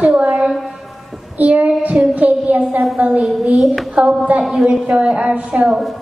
To our year to KBS Assembly. We hope that you enjoy our show.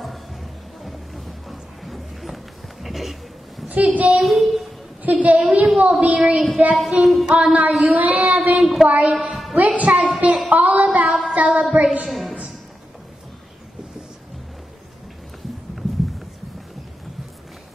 Today we, today we will be reflecting on our unit of inquiry, which has been all about celebrations.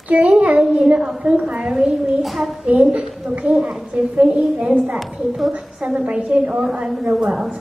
During our unit of inquiry, we have been looking at different events that people celebrated all over the world.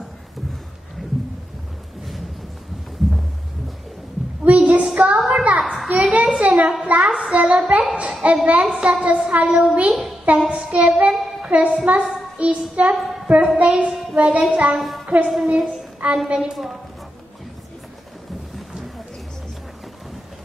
We discovered that students in our class celebrate events such as Halloween, Thanksgiving, Christmas, Easter, birthdays, weddings, and Christmas, and many more.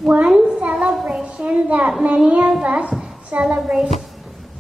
One celebration that many of us celebrate,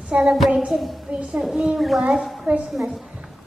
celebrated recently was Christmas.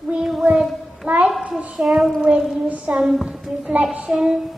We would like to share with you some reflections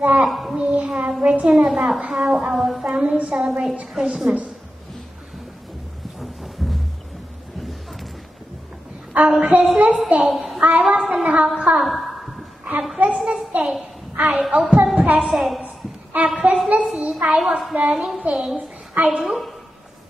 that we have written about how our family celebrates Christmas. On Christmas Day, I was in Hong Kong. On Christmas Day, I opened presents. At Christmas Eve, I was learning things. I do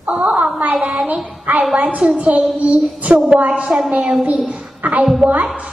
all of my learning. I went to TV to watch a movie. I watched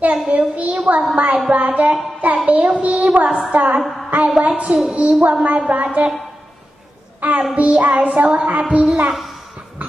the movie with my brother. The movie was done. I went to eat with my brother, and we are so happy. La-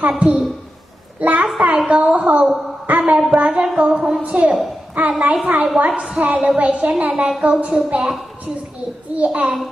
happy. Last I go home, and my brother go home too. At night I watch television and I go to bed to sleep. The end.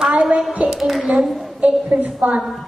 I went to England. It was fun.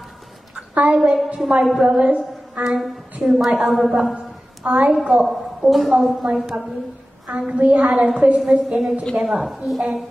I went to my brothers and to my other brothers. I got all of my family and we had a Christmas dinner together. The end.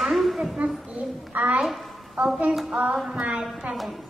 On Christmas Eve, I all my presents.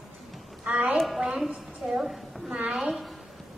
I went to my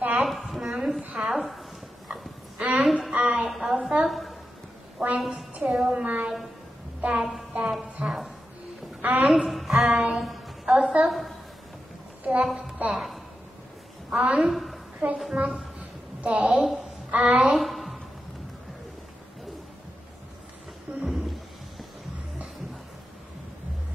dad's mom's house and I also went to my dad's dad's house. And I also slept there. On Christmas Day, I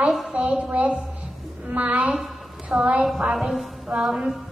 I played with my toy Barbie from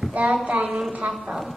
the Diamond Castle.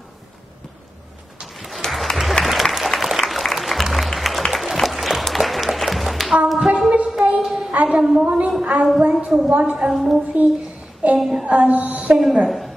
On Christmas Day, at the morning, I went to watch a movie in a cinema.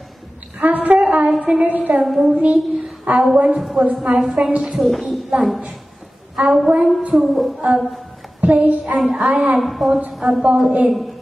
After I finished the movie, I went with my friends to eat lunch. I went to a place and I had bought a ball in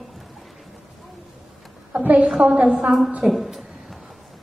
a place called the Fountain.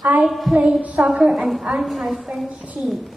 I played soccer and I'm my friend's team.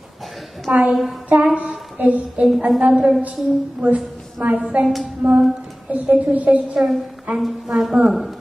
My dad is in another team with my friend's mom, his little sister, and my mom.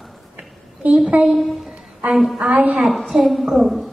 He played and I had 10 goals.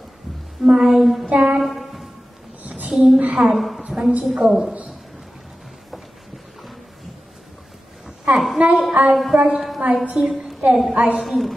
My dad's team had 20 goals. At night I brush my teeth, then I sleep.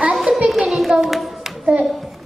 At the beginning of the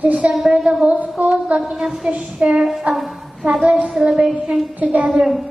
December, the whole school is lucky enough to share a fabulous celebration together.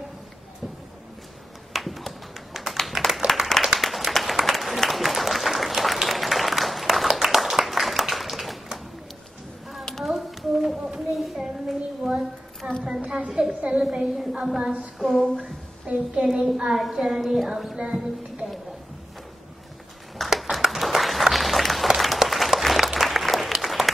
Our whole school opening ceremony was a fantastic celebration of our school beginning our journey of learning together.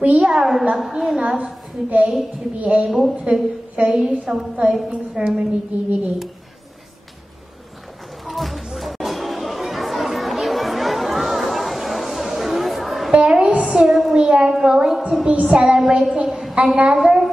We are lucky enough today to be able to show you some opening ceremony DVD. soon we are going to be celebrating another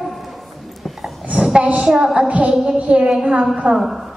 special occasion here in Hong Kong.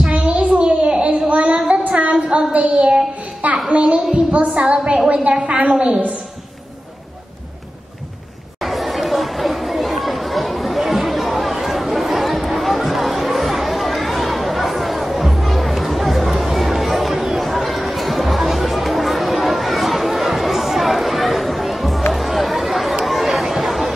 Chinese New Year is one of the times of the year that many people celebrate with their families.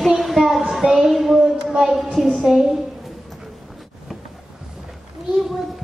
Anything that they would like to say? We would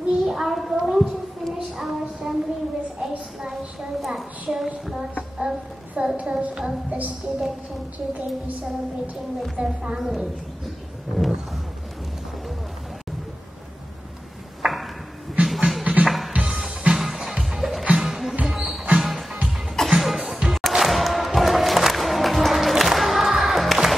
we are going to finish our assembly with a slideshow that shows lots of photos of the students and today celebrating with their families.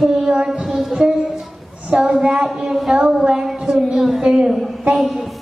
To your teachers so that you know when to leave the room. Thank you.